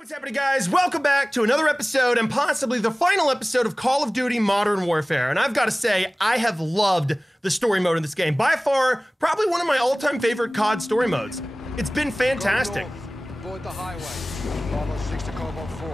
What's happening, guys? Welcome back to another episode and possibly the final episode of Call of Duty Modern Warfare. And I've got to say, I have loved the story mode in this game. By far, probably one of my all time favorite COD story modes. It's been fantastic.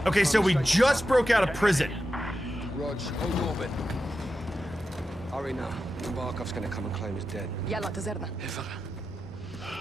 Okay, so we just broke out of prison. Rog, hold orbit. Hurry now. Barkov's gonna come and claim he's dead. Yalla, deserta.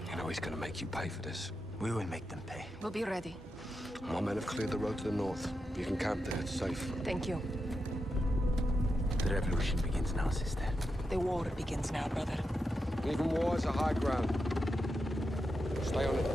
You know he's gonna make you pay for this. We will make them pay. We'll be ready. My men have cleared the road to the north. You can camp there. It's safe. Thank you. The revolution begins now, sister. The war begins now, brother. Even war is a high ground. Stay on it.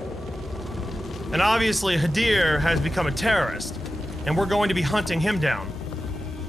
And obviously, Hadir has become a terrorist, and we're going to be hunting him down.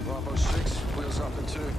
Bravo 6, wheels up in two.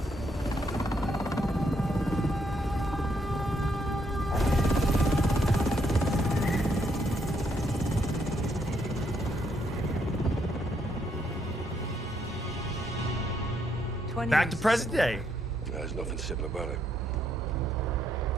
Twenty Back to present day. There's nothing simple about it.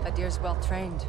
Hadir's well trained.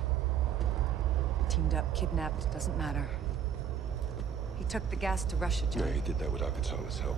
Teamed up, kidnapped, doesn't matter. He took the gas to Russia, Yeah, John. he did that without Qatala's help.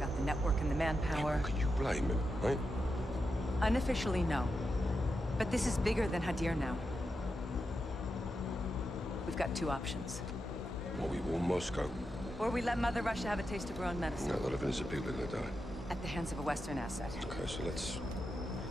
Got the network and the manpower. Can you blame him, right? Unofficially, no. But this is bigger than Hadir now. We've got two options. Or we warn Moscow. Or we let Mother Russia have a taste of her own medicine. A lot of innocent people are gonna die. At the hands of a Western asset. Okay, so let's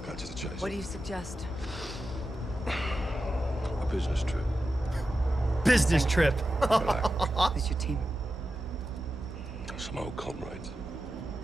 cut to the chase. What do you suggest? A business trip. Business trip. Who's your team? Some old comrades.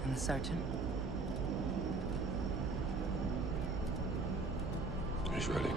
And the sergeant? He's ready.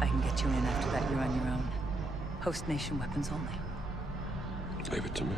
I can get you in after that. You're on your own. Host nation weapons only. Leave it to me.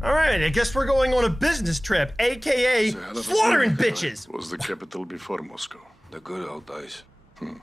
All right, I guess we're going on a business trip, aka It's a hell of a slaughtering bitches. Was the capital before Moscow. The good old days. Hmm.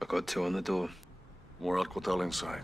I got two on the door. More Al-Qatala inside.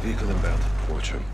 Vehicle inbound. Watch him.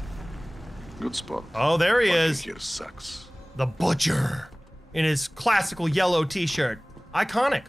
Good spot. Oh, there he Parking is. Here sucks. The Butcher. In his classical yellow t shirt. Iconic.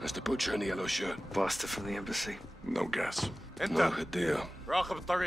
That's the butcher in the yellow shirt. Bastard from the embassy. No gas. No idea.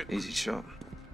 Easy shot.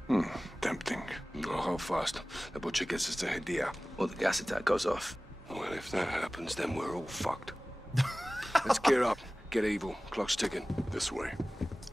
Hmm, tempting. Oh, how fast? The butcher gets us to Hadir. Or the gas attack goes off. Well, if that happens, then we're all fucked. Let's gear up. Get evil. Clock's ticking. This way.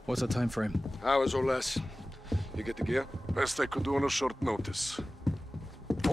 What's the time frame? Hours or less. You get the gear? Best I could do on a short notice.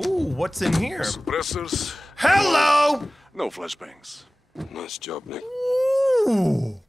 Ooh, what's in here? Suppressors, Hello! no flashbangs. Nice job, Nick. Ooh.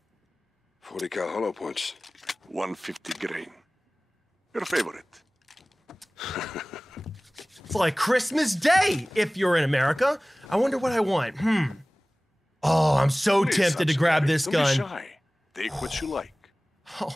40 cal hollow points. 150 grain. Your favorite. It's like Christmas Day if you're in America. I wonder what I want. Hmm. Oh, I'm so Please, tempted to grab this don't gun. Be shy. Take what you like.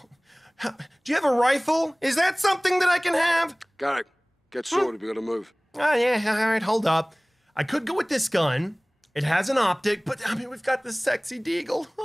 Oh, do you have a rifle? Is that something that I can have? Got it. Get sorted. We gotta move. Oh, yeah, all right, hold up. I could go with this gun. It has an optic, but I mean, we've got the sexy deagle.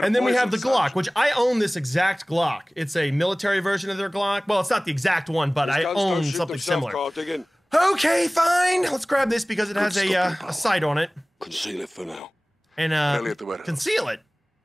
And then we have the Glock, which I own this exact Glock. It's a military version of their Glock. Well, it's not the exact one, but I These own something similar. Okay, fine. Let's grab this because it has a, uh, a sight on it. Conceal it for now. And uh, Belly at the warehouse. conceal it.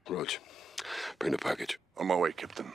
Roach, bring the package. On my way, Captain.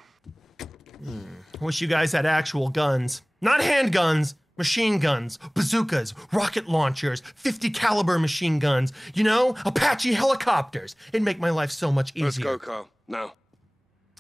I wish you guys had actual guns. Not handguns, machine guns, bazookas, rocket launchers, 50 caliber machine guns, you know, Apache helicopters. It'd make my life so much easier. Let's go, Carl. Now.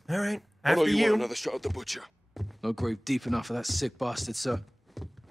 All right, I know after you, you. want another shot at the butcher. No grave deep enough for that sick bastard, sir.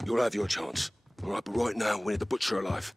You'll have your chance. All right, but right now, we need the butcher alive.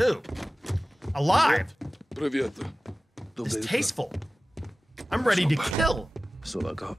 Ooh, alive. Привет. It's tasteful. I'm ready to kill. That's all I got.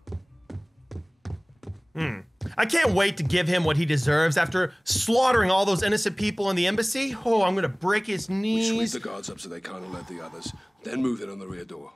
I can't wait to give him what he deserves after slaughtering all those innocent people in the embassy. Oh, I'm gonna break his We sweep knees. the guards up so they can't alert the others. Then move in on the rear door.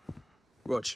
Rog,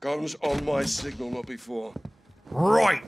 Guns on my signal, not before. Right.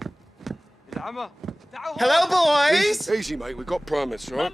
Hello, boys. Easy, mate. We've got permits, right?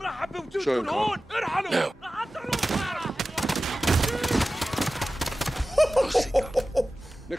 Show him, Now.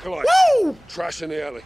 Nikolai, Woo! trash in the alley.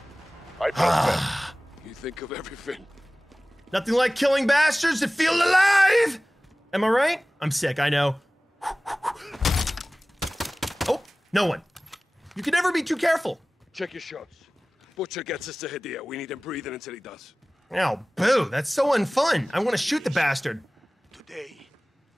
I broke ah. that. You think of everything. Nothing like killing bastards that feel alive. Am I right? I'm sick. I know. Oh, no one. You can never be too careful. Check your shots. Butcher gets us to Hadir. We need him breathing until he does. Oh, boo. That's so unfun. I want to shoot the bastard. Today,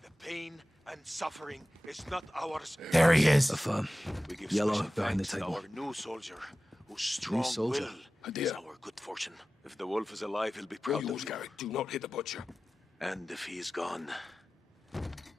the pain and suffering is not ours. There he is. Affirm. Um, we give Yellow behind the table. our new soldier, whose strong soldier? will Hadir. is our good fortune. If the wolf is alive, he'll be proud Williams, of you. Garrick, do not hit the butcher. And if he's gone,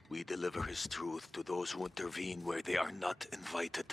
we deliver his truth to those who intervene where they are not invited.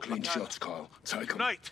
Clean shots, Carl. Take him. Night.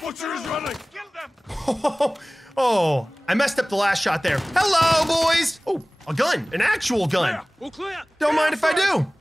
Butcher is running! Kill them! oh, oh, I messed up the last shot there. Hello, boys. Oh, a gun. An actual gun. Clear! Don't mind if I do.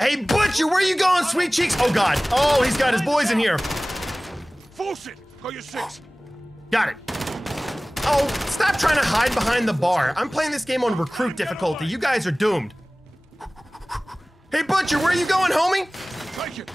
Hey, Butcher, where are you going, sweet cheeks? Oh, God. Oh, he's got his boys in here. Force it! Got your six! Got it. Oh, stop trying to hide behind the bar. I'm playing this game on recruit difficulty. You guys are doomed. Hey, Butcher, where are you going, homie? Take it!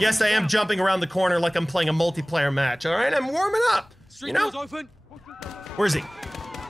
Yes, I am jumping around the corner like I'm playing a multiplayer match, all right? I'm warming up. You know? Where is he?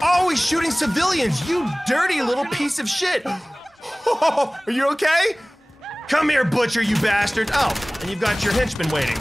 Oh, he's shooting civilians, you dirty little piece of shit. are you okay? Come here, Butcher, you bastard. Oh, and you've got your henchman waiting.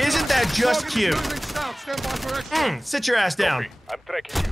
Isn't that just cute? Moving south. Stand by for extra. Mm, sit your ass down. I'm tracking you.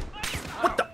What the?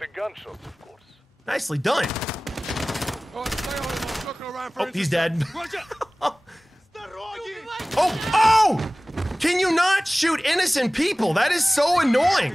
The gunshots, of course. Nicely done. All right, stay on him. I'm looking around for Oh, he's dead. Oh, oh! Can you not shoot innocent people? That is so annoying.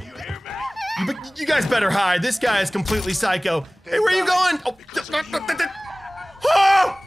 But you guys better hide. This guy is completely psycho. Hey, where are you going? Oh, oh!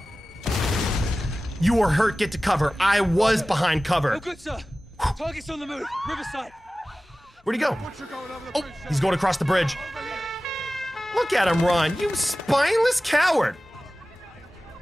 You were hurt. Get to cover. I was behind cover. Oh, good, sir. Target's on the move. Riverside. Where'd he go? Butcher going over the Oh, he's going across the bridge. Look at him run. You spineless coward.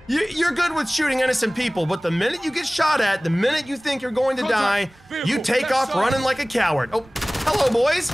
You, you're good with shooting innocent people, but the minute you get shot at, the minute you think you're going to die, you take off running like a coward. Oh, hello, boys.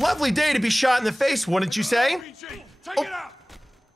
Lovely day to be shot in the face, wouldn't you say? Oh.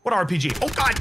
What RPG? Oh, God.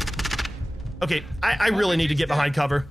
Okay, I, I really need to get behind cover.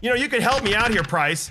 You know, you could help me out here, Price.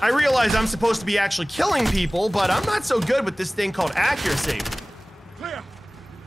I realize I'm supposed to be actually killing people, but I'm not so good with this thing called accuracy. Clear!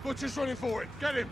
Butcher's running for it. Get him!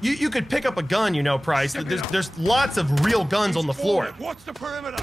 You, you could pick up a gun, you know, Price. There's, there's lots of real guns on the floor. What's the perimeter!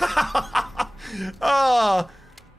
Ah,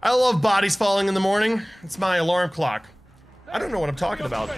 I love bodies falling in the morning. It's my alarm clock. I don't know what I'm talking about.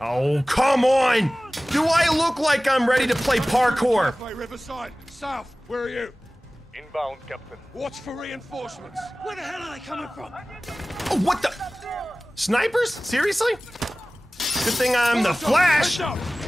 Oh, come on! Do I look like I'm ready to play parkour? By Riverside. South. Where are you? Inbound, Captain. Watch for reinforcements. Where the hell are they coming from? Oh, what the? Snipers? Seriously? Good thing I'm the Flash.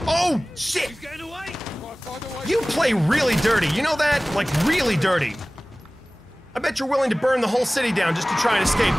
Oh, shit! Getting away. Right, by the way. You play really dirty. You know that? Like, really dirty. I bet you're willing to burn the whole city down just to try and escape.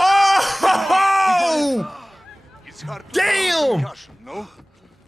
Oh! It's hard to Damn!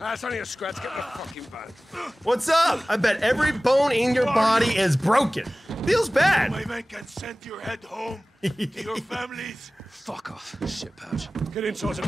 Concussion, no? Ah, it's only a scratch. Get the fucking van. What's up? I bet every bone in your body is broken. Feels bad. My men can send your head home to your families. Fuck off, shit pouch. Get in, Sergeant.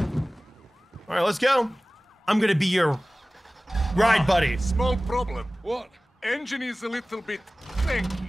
All right, let's go. I'm gonna be your ride buddy. Small problem. What? Engine is a little bit cranky.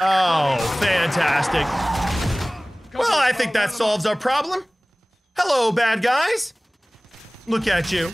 Oh, fantastic. Well, I think that solves our problem. Hello, bad guys. Look at you.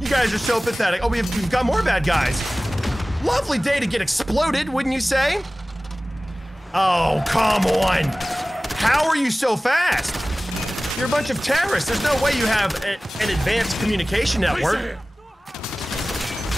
You guys are so pathetic. Oh, we've, we've got more bad guys. Lovely day to get exploded, wouldn't you say? Oh, come on. How are you so fast? You're a bunch of terrorists. There's no way you have a- an advanced communication network.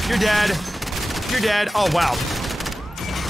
You're dead. You're dead. Oh, wow.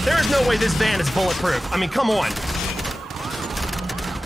There is no way this van is bulletproof. I mean, come on.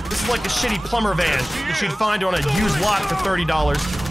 This is like a shitty plumber van that you'd find on a used lot for $30.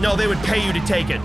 No, they would pay you to take it.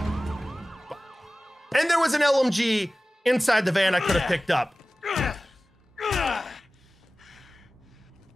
And there was an LMG inside the van I could have picked up.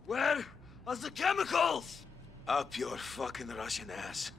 Where are the chemicals? Up your fucking Russian ass.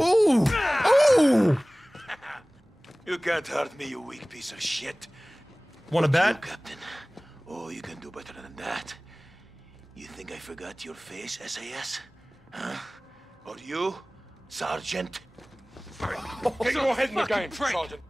Ooh! Ooh! You can't hurt me, you weak piece of shit. Want to You, bet? Captain. Oh, you can do better than that. You think I forgot your face, SAS? Huh? Or you, Sergeant? Oh, get your head in the game, prick. Sergeant.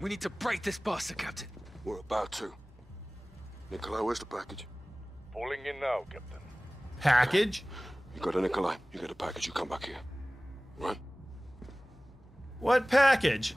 We need to break this bastard, Captain. We're about to. Nikolai, where's the package? Pulling in now, Captain. Package. You got a Nikolai. You get a package. You come back here. Right? What package?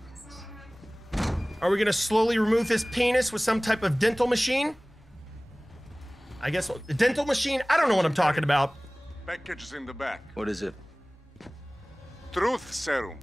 Are we gonna slowly remove his penis with some type of dental machine? I guess a dental machine? I don't know what I'm talking about. Package is in the back. What is it? Truth serum.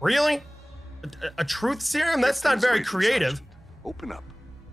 Really? A, a truth serum? That's not very Wait, creative. Sergeant. Open up.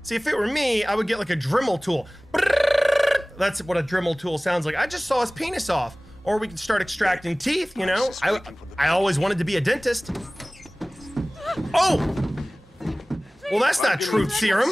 See, if it were me, I would get like a Dremel tool. That's what a Dremel tool sounds like. I just saw his penis off. Or we can start extracting teeth, you know? I, I always wanted to be a dentist. Oh! Well, that's not truth serum.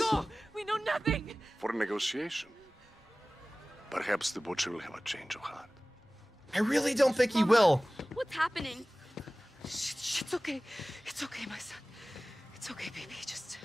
We know nothing. For negotiation. Perhaps the butcher will have a change of heart. I really don't think he will. What's happening? Shh, shh, it's okay. It's okay, my son. It's okay, baby. Just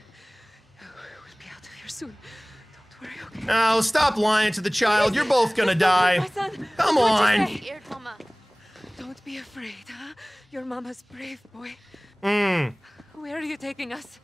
uh, we'll be out of here soon. Don't worry, okay? Oh, stop lying to the child. You're both gonna My die. son. Come what'd on. You say? Scared, Mama. Don't be afraid, huh? Your mama's brave, boy. Hmm. Where are you taking us?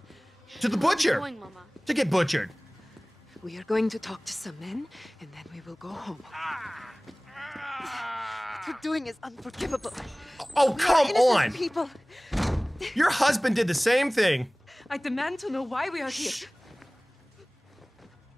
To the Where are we butcher. going, To get butchered. We are going to talk to some men, and then we will go home. What you're doing is unforgivable. Oh, We come innocent on. people. Your husband did the same thing. I demand to know why we are here.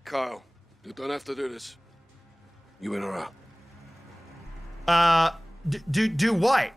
Kyle, you don't have to do this. You in or out? Uh, d- do do what?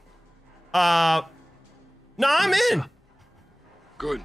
Uh, no, I'm in. Good.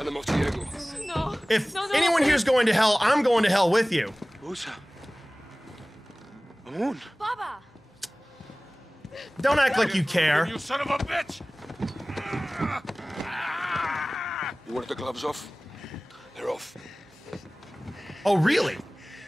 No. If no, no, anyone no. here's going to hell, I'm going to hell with you. Usa. Amun. Baba. Don't act like you care. You son of a bitch! You want the gloves off? They're off. Oh, really?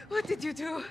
What did you do?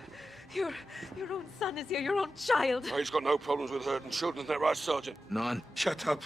Your your own son is here, your own child. Oh, he's got no problems with hurting children, is that right, Sergeant? None. Shut up.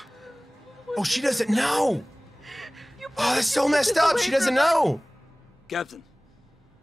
Oh, she doesn't know. You Oh, that's so messed up. She doesn't know. Captain,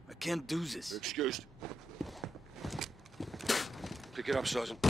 I can't do this. Excused. Pick it up, Sergeant.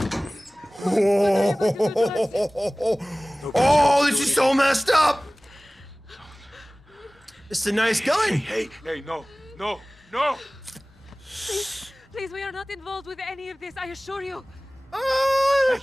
Oh, this is so messed up. It's a nice gun. Hey, Hey, no, no, no! Please, we are not involved with any of this, I assure you. Uh,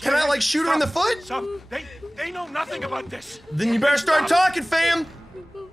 can I like shoot her in the foot? Stop! They, they know nothing about this! Then you better start talking, fam.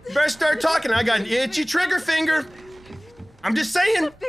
You better start talking. I got an itchy trigger finger. I'm just saying.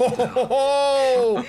Oh,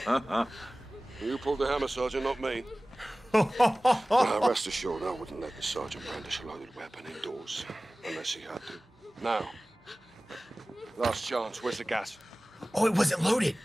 you pulled the hammer, Sergeant, not me. Now, rest assured, I wouldn't let the Sergeant brandish a loaded weapon indoors, unless he had to. Now, last chance, where's the gas? oh, it wasn't loaded.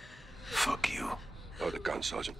Fuck you. Load the gun, Sergeant.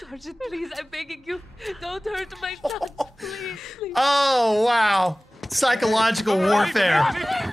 Sergeant, please, I'm begging you. Don't hurt my son. Please, please. Oh, wow. Psychological warfare.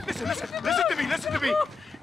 Listen, listen, listen to me, listen to me!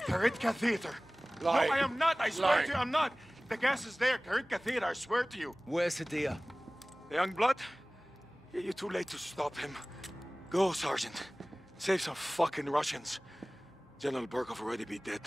Carrot catheter. Lie. No, I am not, I swear Lie. to you, I'm not. The gas is there, Carrot catheter, I swear to you. Where's Hadir? Young blood, you're too late to stop him. Go, Sergeant. Save some fucking Russians. General Barkov already be dead.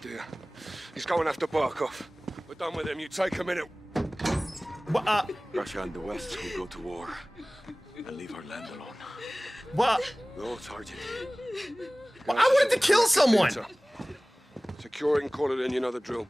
Dear. He's going after Barkov. We're done with him. You take a minute. Wha- Uh, Russia and the West will go to war and leave our land alone. well, Go, Sergeant. I wanted to kill someone. Peter. Secure it and call it in, you know the drill.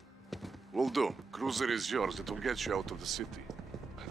Will do. Cruiser is yours. It will get you out of the city.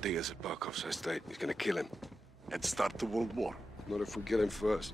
Diaz at Barkov's estate. He's gonna kill him. And start the World War. Not if we get him first.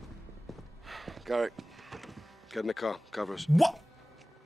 Garrick, get in the car. Cover us. What?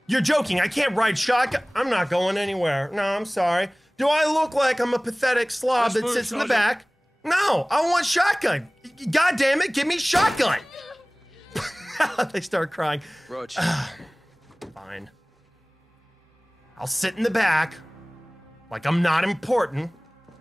You're joking. I can't ride shotgun. I'm not going anywhere. No, I'm sorry. Do I look like I'm a pathetic slob Let's that move, sits in the back? No, I want shotgun. God damn it, give me shotgun. they start crying. Roach. Fine. I'll sit in the back like I'm not important.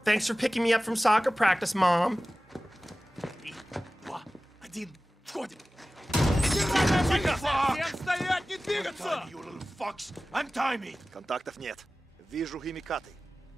Thanks for picking me up from soccer practice, Mom. Один, входим. You little fucks! Untie me! Контактов нет. Вижу химикаты.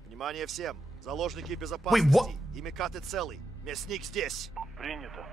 Внимание всем. Заложники Wait, what? безопасности. Химикаты целый. Мясник здесь. Принято.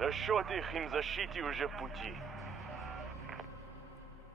Расчет их им защите уже в пути.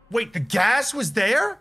Wait, the gas was there?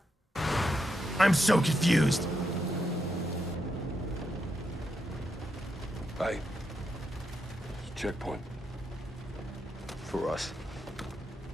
I'm so confused. Hey. It's a checkpoint. For us.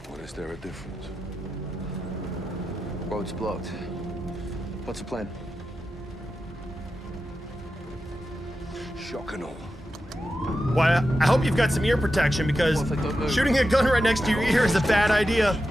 What is there a difference? Road's blocked. What's the plan? Shock and all. Why? I hope you've got some ear protection because shooting a gun right next to your ear is a bad idea.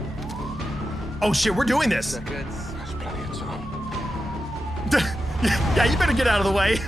Oh shit, we're doing this. There's plenty of time. yeah, you better get out of the way.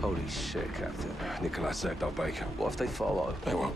Holy shit, Captain. Nikolai said they'll Baker. What if they follow? They won't.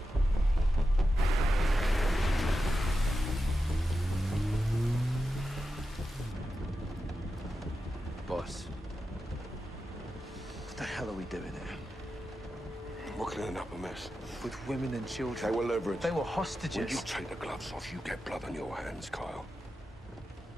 And They were leverage. They were When you take the gloves off, you get blood on your hands, Kyle.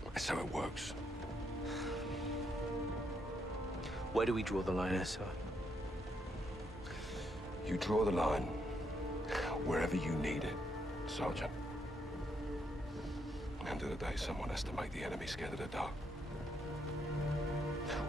That's how it works. Where do we draw the line, sir? You draw the line wherever you need it, Sergeant. End of the day, someone has to make the enemy scared of the dark.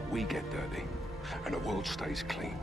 We get dirty, and the world stays clean.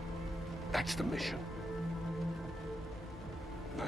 That's the mission.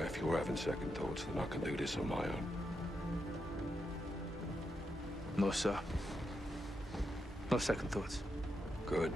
Now, if you're having second thoughts, then I can do this on my own. No, sir. No second thoughts. Good.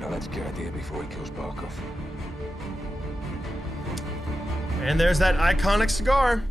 Now let's get out of here before he kills Barkov. and there's that iconic cigar.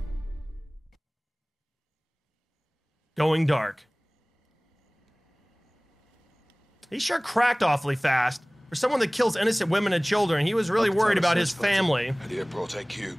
Going dark. He sure cracked awfully fast. For someone that kills innocent women and children, he was really worried about his family. Hadir brought AQ.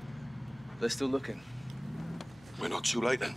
They're still looking. We're not too late then.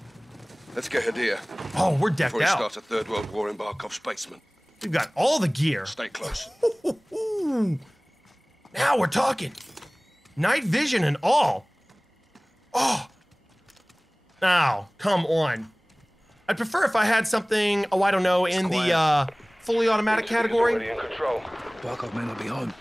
Let's get Hadir Oh, we're decked before he out. starts a third world war in Barkov's basement. We've got all the gear. Stay close. Ooh. Now we're talking. Night vision and all. Oh. Now, come on. I'd prefer if I had something, oh, I don't know, in the uh, fully automatic He's already category. In control. Barkov may not be home.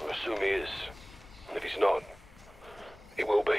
I assume he is. And if he's not, he will be.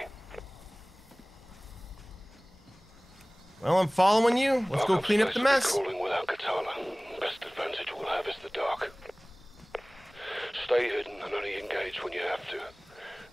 Well, I'm following you. Let's go clean up the place will be mess. Crawling without Katana. Best advantage we'll have is the dark. Stay hidden and only engage when you have to.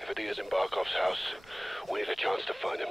If it is in Barkov's house, we need a chance to find him.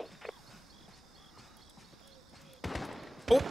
Oh,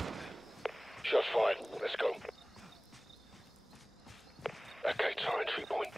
Shots fired. Let's go. Gate's our entry point.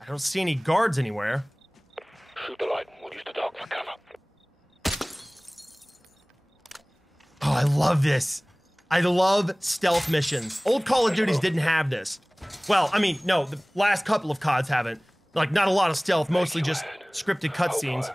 I don't see any guards anywhere. Shoot the light. We'll use the dark for cover. Oh, I love this. I love stealth missions. Old Call of Duties didn't have this. Well, I mean, no, the last couple of CODs haven't. Like, not a lot of stealth, mostly just scripted cutscenes.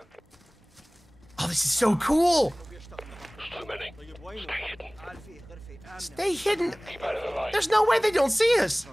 Oh, this is so cool. There's too many. Stay. Stay hidden. There's no way they don't see us.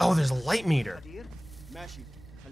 Oh, there's a light meter.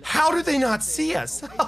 How do they not see us?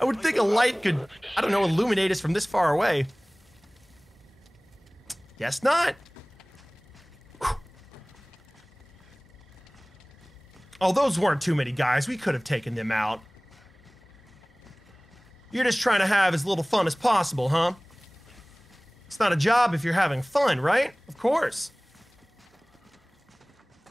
I would think a light could, I don't know, illuminate us from this far away. Guess not. Oh, those weren't too many guys. We could have taken them out. You're just trying to have as little fun as possible, huh? It's not a job if you're having fun, right? Of course.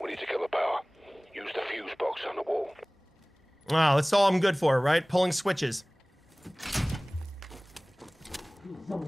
We need to kill the power. Use the fuse box on the wall. Wow, that's all I'm good for, right? Pulling switches. Oh,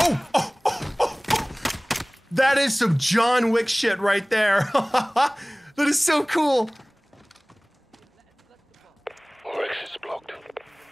oh, oh, oh, oh. That is some John Wick shit right there. that is so cool. Our exit's blocked.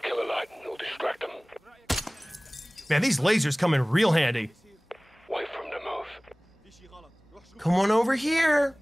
Kill a light and it'll distract them. Man, these lasers come in real handy. Wait for him to move. Come on over here.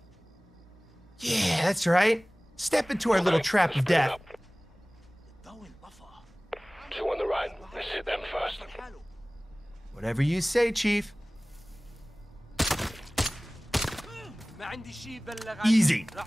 Yeah, that's right. Step into our little trap of death. Two on the right. Let's hit them first. Whatever you say, Chief. Easy. Now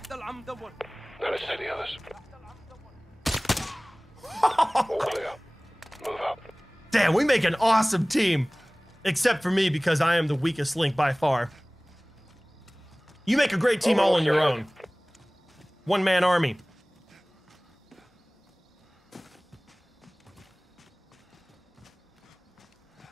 let's take the others. All clear. Move up. Damn, we make an awesome team. Except for me, because I am the weakest link by far. You make a great team all on your own. One man army.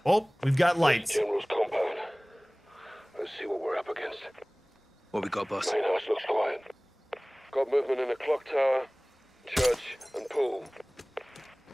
Oh, we've got lights. General's compound. Let's see what we're up against. What we got, boss? Main house looks quiet. Got movement in the clock tower, church, and pool.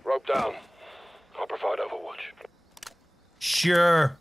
Rope down. I'll provide overwatch. Sure.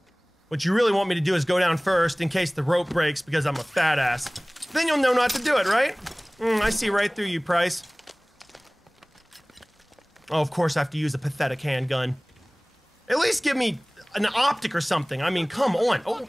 What you really want me to do is go down first in case the rope breaks because I'm a fat ass. Then you'll know not to do it, right? Mm, I see right through you, Price. Oh, of course I have to use a pathetic handgun. At least give me an optic or something. I mean, come on. Oh.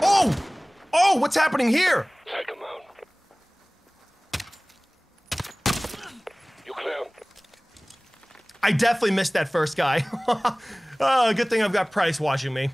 Oh! Oh, what's happening here? Take him out. You clear? I definitely missed that first guy. oh, good thing I've got Price watching me.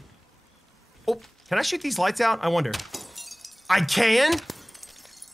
Oh, can I shoot these lights out? I wonder. I can?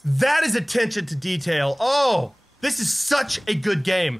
That is attention to detail. Oh, this is such a good game.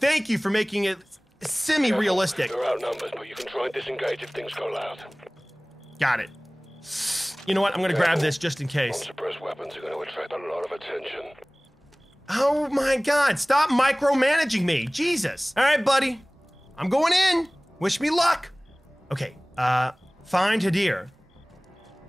Thank you for making it semi-realistic. They're outnumbered, but you can try and disengage if things go loud. Got it. You know what? I'm gonna grab this just in case. Unsuppressed weapons are going to attract a lot of attention. Oh my god, stop micromanaging me. Jesus. All right, buddy. I'm going in. Wish me luck. Okay, uh, find Hadir.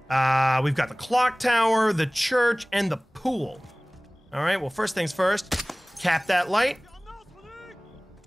Uh, we've got the clock tower, the church, and the pool. All right, well, first things first, cap that light.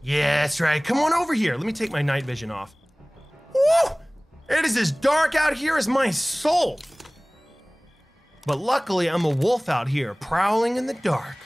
Yeah, that's right. Come on over here. Let me take my night vision off. Woo! It is as dark out here as my soul. But luckily, I'm a wolf out here, prowling in the dark,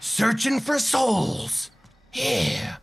searching for souls. Yeah.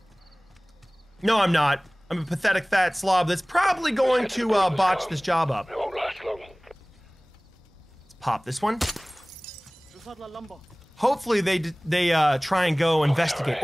No, I'm not. I'm a pathetic fat slob that's probably going to uh, botch this job up. It won't last long. Let's pop this one. Hopefully they they uh, try and go investigate.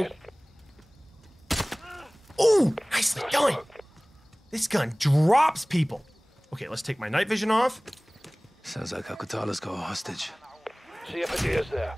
Oh, Ooh, nicely done. This gun drops people. Okay, let's take my night vision off. Sounds like Al-Qatala's got a hostage. See if Hadir's there.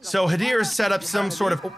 So Hadir has set up some sort of.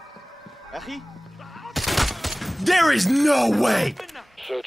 There is no way!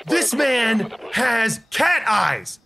This man has cat eyes!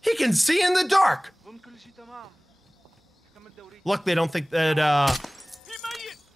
He can see in the dark! Luckily, I don't think that, uh.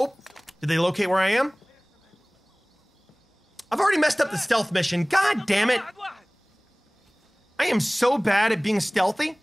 Oh, did they locate where I am? I've already messed up the stealth mission. God damn it! I am so bad at being stealthy.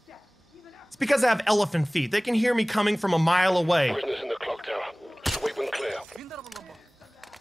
It's because I have elephant feet. They can hear me coming from a mile away. Prisoners in the clock tower. Sweep and clear.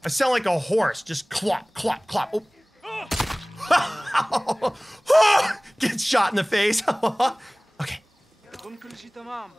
I sound like a horse, just clop, clop, clop. Oh. Get shot in the face. okay.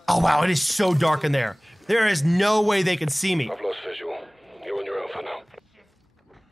Oh wow, it is so dark in there. There is no way they can see me. I've lost visual. You're on your own for now.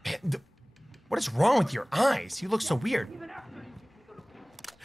Man, What is wrong with your eyes? You look so weird.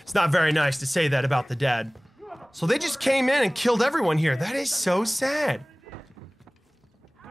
It's not very nice to say that about the dead. So they just came in and killed everyone here. That is so sad.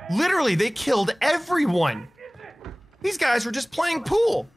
Literally, they killed everyone. These guys were just playing pool.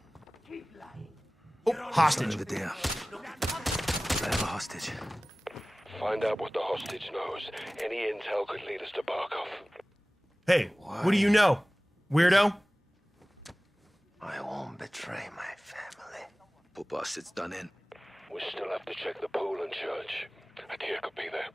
Oh, hostage. Over there. I have a hostage. Find out what the hostage knows. Any intel could lead us to Barkov. Hey, what do you know? Weirdo? I won't betray my family. But boss, it's done in. We still have to check the pool and church. Hadir could be there.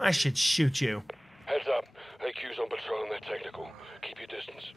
I should shoot you. Heads up. AQ's on patrol and they're technical. Keep your distance.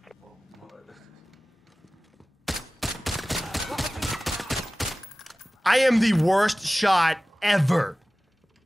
I am the worst shot ever.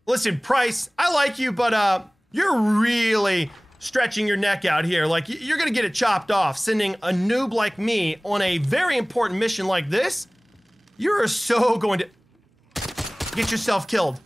Listen, Price, I like you, but uh, you're really stretching your neck out here. Like you're gonna get it chopped off. Sending a noob like me on a very important mission like this, you're so going to get yourself killed.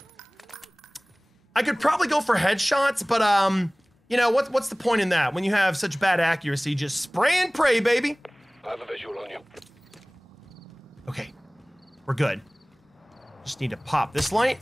I could probably go for headshots, but um, you know what? What's the point in that when you have such bad accuracy? Just spray and pray, baby. I have a visual on you. Okay, we're good. Just need to pop this light.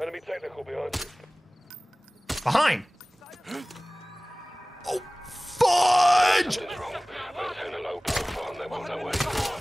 Enemy technical behind you. Behind. Oh, fudge! Something's wrong. Maintain a low profile and they won't know where you are.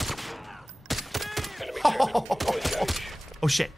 Enemy technical. Not engaged. Oh shit.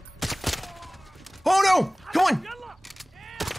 Oh no! Come on!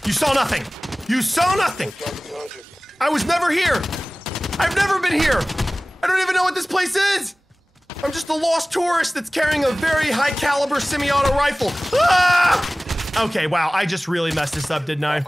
You saw nothing! You saw nothing! I was never here! I've never been here! I don't even know what this place is! I'm just a lost tourist that's carrying a very high caliber semi-auto rifle. Ah! Okay, wow, I just really messed this up, didn't I?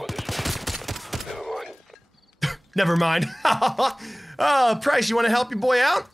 Never mind. uh, Price, you want to help your boy out?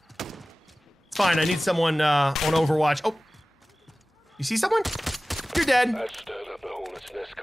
It's fine. I need someone uh, on Overwatch. Oh, You see someone? You're dead. Stirred up the Hornet's nest.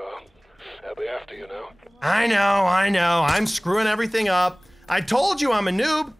They'll be after you now. I know, I know. I'm screwing everything up. I told you I'm a noob.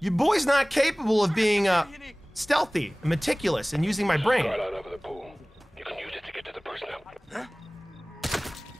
Your boy's not capable of being uh, stealthy and meticulous and using my brain. Right out over the pool. You can use it to get to the prisoner.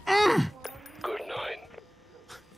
Mm. Good night.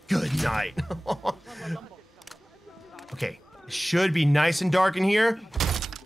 Good night. okay, it should be nice and dark in here.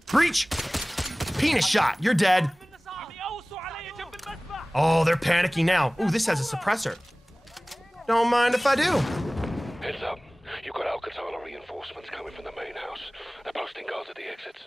Breach! Penis shot, you're dead. Oh, they're panicking now. Ooh, this has a suppressor. Don't mind if I do. Heads up. You've got Al-Qatala reinforcements coming from the main house. They're posting guards at the exits.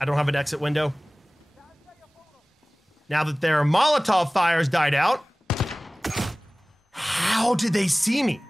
I don't have an exit window. Now that their Molotov fires died out, how did they see me?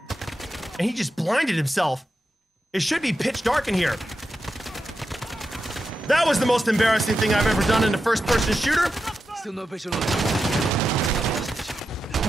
And he just blinded himself. It should be pitch dark in here. That was the most embarrassing thing I've ever done in a first person shooter. Still no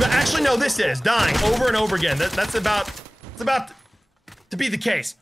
Actually, no, this is dying over and over again. That, that's about, it's about to be the case.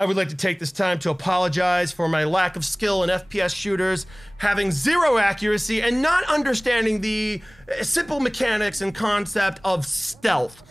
I would like to take this time to apologize for my lack of skill in FPS shooters, having zero accuracy, and not understanding the uh, simple mechanics and concept of stealth.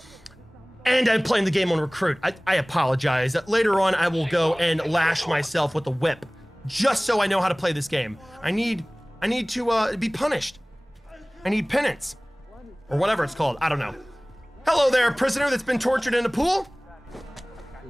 And I'm playing the game on recruit. I, I apologize. Later on, I will go and lash myself with a whip, just so I know how to play this game. I need, I need to uh, be punished. I need penance, or whatever it's called. I don't know. Hello there, prisoner that's been tortured in a pool.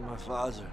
My father.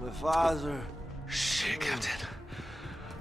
My father. Shit, Captain.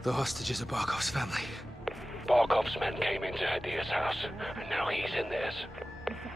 The hostages are Barkov's family. Barkov's men came into Hadir's house, and now he's in theirs.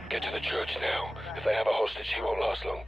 Get to the church now. If they have a hostage, he won't last long.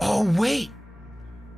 Oh, wait.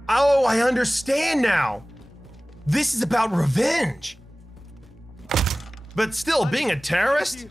Oh, I understand now. This is about revenge. But still, being a terrorist?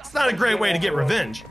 It's not a great way to get revenge.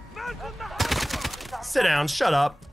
Sit down, shut up.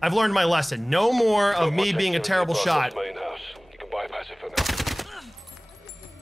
I've learned my lesson. No more of me being a terrible shot. Main house. You can bypass it for now.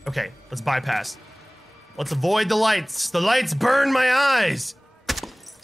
Okay, let's bypass. Let's avoid the lights. The lights burn my eyes.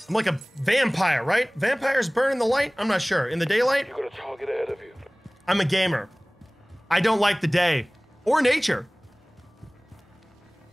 I'm like a vampire, right? Vampires burn in the light? I'm not sure. In the daylight? You got a target ahead of you. I'm a gamer. I don't like the day or nature.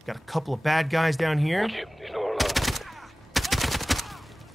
Got a couple of bad guys down here. He's not alone.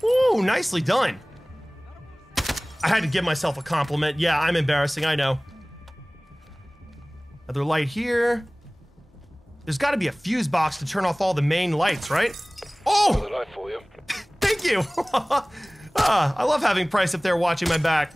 Ooh, nicely done. I had to give myself a compliment. Yeah, I'm embarrassing, I know. Another light here. There's got to be a fuse box to turn off all the main lights, right? Oh! Light for you. Thank you. ah, I love having Price up there watching my back.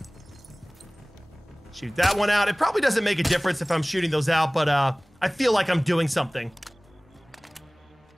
Shoot that one out. It probably doesn't make a difference if I'm shooting those out, but uh, I feel like I'm doing something.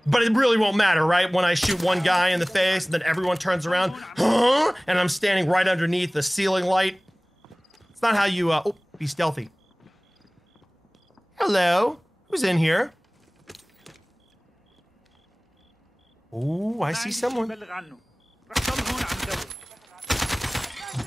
But it really won't matter, right? When I shoot one guy in the face, and then everyone turns around, huh? And I'm standing right underneath the ceiling light. It's not how you, uh, oh, be stealthy. Hello? Who's in here? Ooh, I see someone.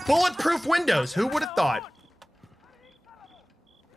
Bulletproof windows. Who would have thought?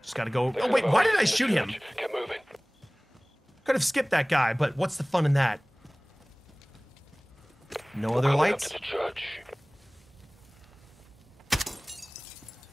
Just gotta go. Oh, wait, why did I shoot him? Get moving. Could have skipped that guy, but what's the fun in that? No other lights? to the church.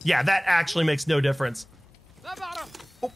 Yeah, that actually makes no difference. Oh.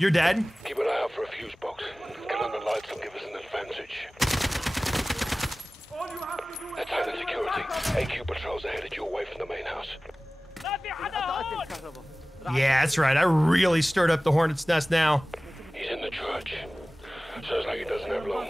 You're dead? Keep an eye out for a fuse box. Get on the lights and give us an advantage. That's Island Security. AQ patrols are headed your way from the main house. Yeah, that's right. I really stirred up the hornet's nest now. He's in the church. Sounds like he doesn't have long.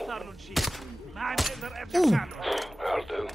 Ooh, That'll do.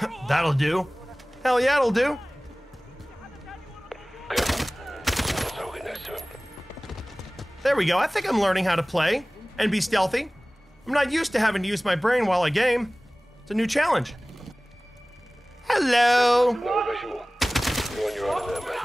that'll do. Hell yeah, it'll do. So next to him. There we go. I think I'm learning how to play and be stealthy. I'm not used to having to use my brain while I game. It's a new challenge. Hello. No visual. You're on your own in there, mate.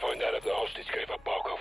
Find out if the hostage gave up Barkov.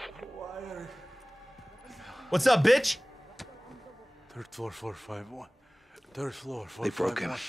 What's up, bitch? Third floor, 451. Third floor, They broke him. 451.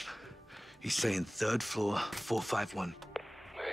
He's saying third floor, 451.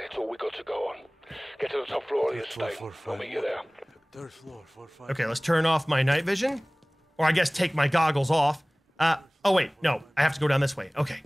It's all we got to go on. Get to the top floor of the Third floor, estate. I'll meet you there. Third floor, 451. Okay, let's turn off my night vision. Or I guess take my goggles off. Uh, oh wait, no. I have to go down this way. Okay.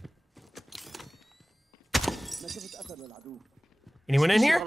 Anyone in here?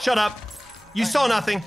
Shut up. You saw nothing.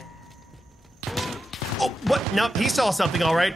Oh, what? Nope, he saw something, all right.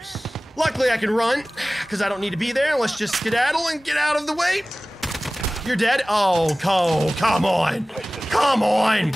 Luckily, I can run, because I don't need to be there. Let's just skedaddle and get out of the way. You're dead? Oh, co, come on. Come on.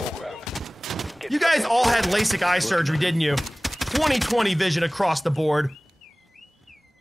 You guys all had LASIK eye surgery, didn't you? 2020 vision across the board.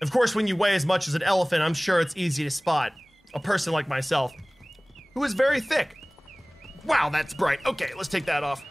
Of course, when you weigh as much as an elephant, I'm sure it's easy to spot. A person like myself, who is very thick. Wow, that's bright. Okay, let's take that off.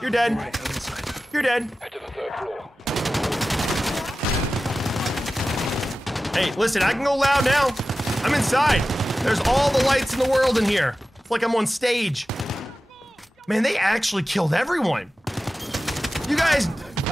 You're dead. You're dead. Hey, listen, I can go loud now. I'm inside. There's all the lights in the world in here. It's like I'm on stage. Man, they actually killed everyone. You guys.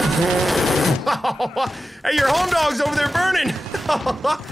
hey, your home dog's over there burning. oh,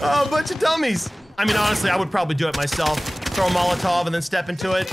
a bunch of dummies. I mean, honestly, I would probably do it myself. Throw a Molotov and then step into it.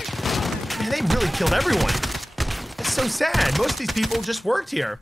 Man, they really killed everyone. It's so sad. Most of these people just worked here.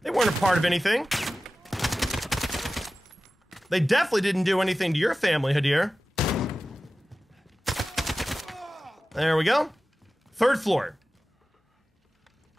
They weren't a part of anything. They definitely didn't do anything to your family, Hadir. There we go. Third floor.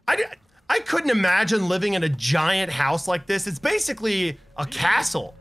I, I couldn't imagine living in a giant house like this. It's basically a castle.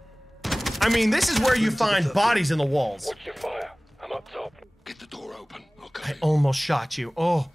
I mean, this is where you find bodies in the walls. Watch your fire. I'm up top. Get the door open. Okay. I almost shot you. Oh.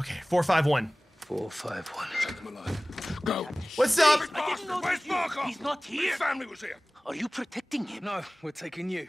Okay, 451. 451. Take them alive. Go. What's up? I didn't know Where's Barkov? He's not here. His family was here. Are you protecting him? No, we're taking you.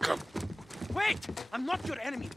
Come. Wait! I'm not your enemy.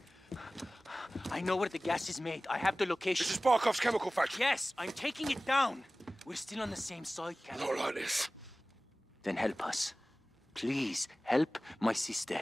I know where the gas is made. I have the location. This is Barkov's chemical factory. Yes, I'm taking it down. We're still on the same side, Captain. Not like this. Then help us. Please, help my sister.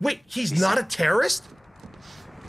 Wait, he's not a terrorist?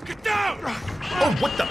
Get down! Oh, what the?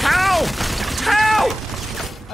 How? How?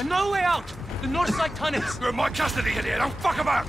A no way out! The north side tunnels! You're in my custody, idiot. Don't fuck about.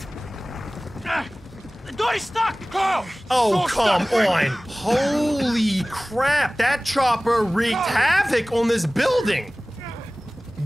The door is stuck! Go! Oh, Door come stuck. on. Holy crap. That chopper wreaked havoc on this building.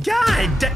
God da-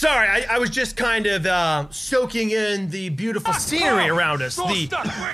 Sorry, I, I was just kind of uh, soaking in the beautiful scenery around us, the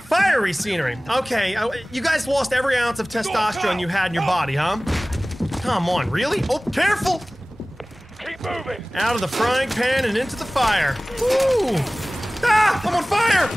fiery scenery. Okay, uh, you guys lost every ounce of testosterone you had in your body, huh? Come on, really? Oh, careful! Keep moving. Out of the frying pan and into the fire. Ooh! Ah! I'm on fire!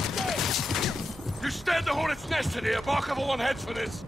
You stared the hornet's nest in here. Will want heads for this.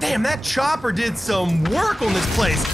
Damn, that chopper did some work on this place.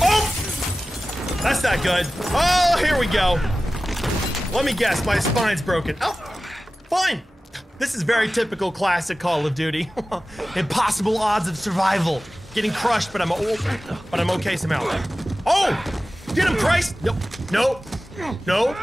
Oh! That's not good. Oh, here we go. Let me guess, my spine's broken. Oh, fine. This is very typical classic Call of Duty. Impossible odds of survival. Getting crushed, but I'm oh, but I'm okay somehow. Oh! Get him, Price! No, no, no.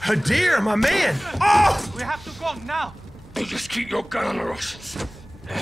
Hadir, my man! Oh! We have to go now! You just keep your gun on the Russians.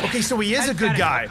Okay, so he is a good guy.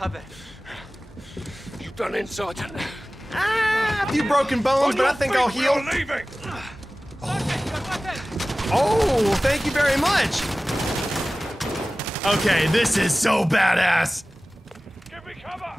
You've done in, Sergeant? Ah, a few broken bones, but I think I'll heal. Oh, thank you very much. Okay, this is so badass. Give me cover.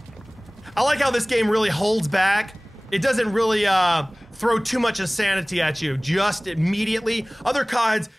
I like how this game really holds back. It doesn't really uh, throw too much insanity at you just immediately. Other CODs,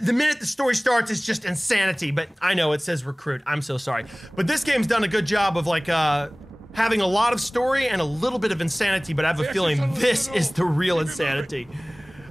the minute the story starts, it's just insanity. But I know it says recruit. I'm so sorry. But this game's done a good job of like uh, having a lot of story and a little bit of insanity. But I have a feeling this is the real insanity.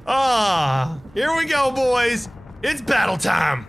Ah, here we go, boys. It's battle time.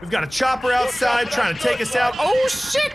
We've got a chopper outside trying to take us out. Oh shit!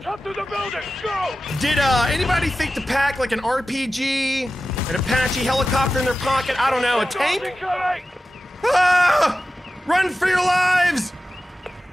Jump through the building. Go. Did uh, anybody think to pack like an RPG, an Apache helicopter in their pocket? I don't know, a tank? Ah! Run for your lives!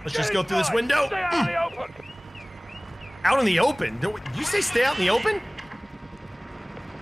Let's just go through this window. Stay out in the open. Did you say stay out in the open?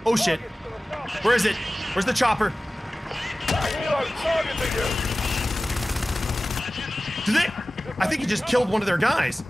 Oh shit. Where is it? Where's the chopper? Did they? I think he just killed one of their guys.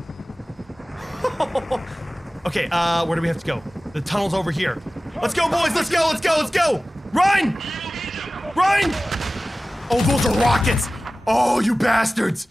okay, uh, where do we have to go? The tunnel's over here. Let's go, boys! Let's go! Let's go! Let's go! Run! Run! Oh, those are rockets! Oh, you bastards!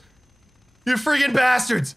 You friggin' bastards!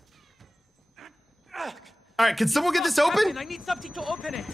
All right, can someone get this open? Captain, I need something to open it.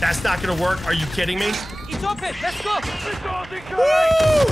That's not gonna work. Are you kidding me? It's open. Let's go. Woo!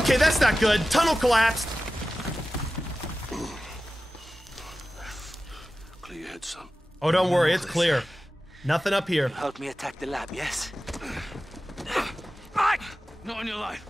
Okay, that's not good. Tunnel collapsed. Clear your head, son. Oh, don't worry, it's clear. Nothing up here. Help me attack the lab, yes? Not on your life.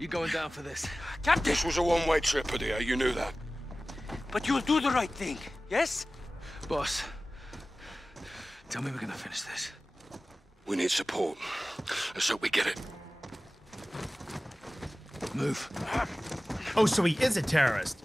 You're going down for this. Captain! This was a one-way trip, Padilla. You knew that. But you'll do the right thing, yes? Boss, tell me we're gonna finish this. We need support. Let's hope we get it. Move. Oh, so he is a terrorist.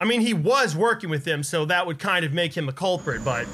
I mean, he was working with them, so that would kind of make him a culprit, but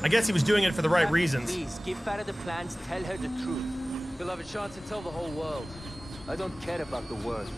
I guess he was doing it for the right reasons. Please, give Farah the plans, tell her the truth. You'll have a chance to tell the whole world. I don't care about the world.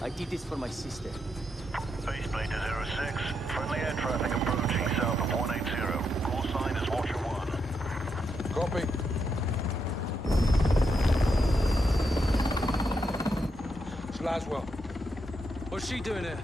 I did this for my sister. Faceplate to 06. Friendly air traffic approaching south of 180. Call sign is Watcher 1. Copy. It's Laswell. What's she doing here?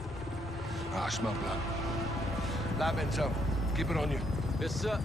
Ah, I smell blood. Lab intel. Keep it on you. Yes, sir.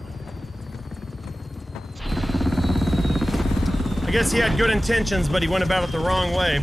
I guess he had good intentions, but he went about it the wrong way.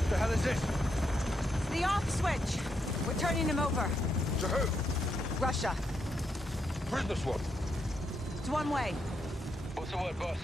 What the hell is this? The off switch. We're turning him over. To who? Russia. Prisoner swap. It's one way. What's the word, boss?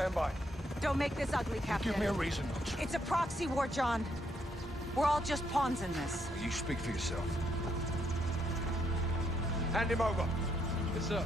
Stand by. Don't make this ugly, Captain. Give me a reason not to. It's a proxy war, John. We're all just pawns in this. You speak for yourself. Hand him over. Yes, sir.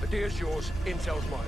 Padilla's yours. Intel's mine.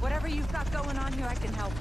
Whatever you've got going on here, I can help.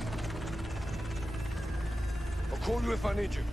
Call you if I need you.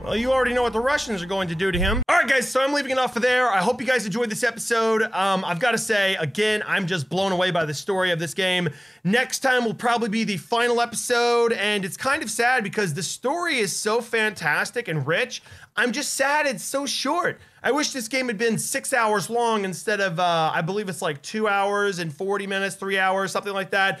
Well, you already know what the Russians are going to do to him. Right, guys, so I'm leaving it off of there. I hope you guys enjoyed this episode. Um, I've got to say, again, I'm just blown away by the story of this game. Next time will probably be the final episode, and it's kind of sad because the story is so fantastic and rich. I'm just sad it's so short. I wish this game had been six hours long instead of, uh, I believe it's like two hours and 40 minutes, three hours, something like that.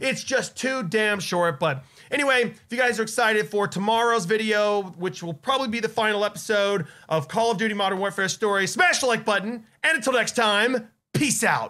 It's just too damn short, but Anyway, if you guys are excited for tomorrow's video, which will probably be the final episode of Call of Duty Modern Warfare story, smash the like button. And until next time, peace out.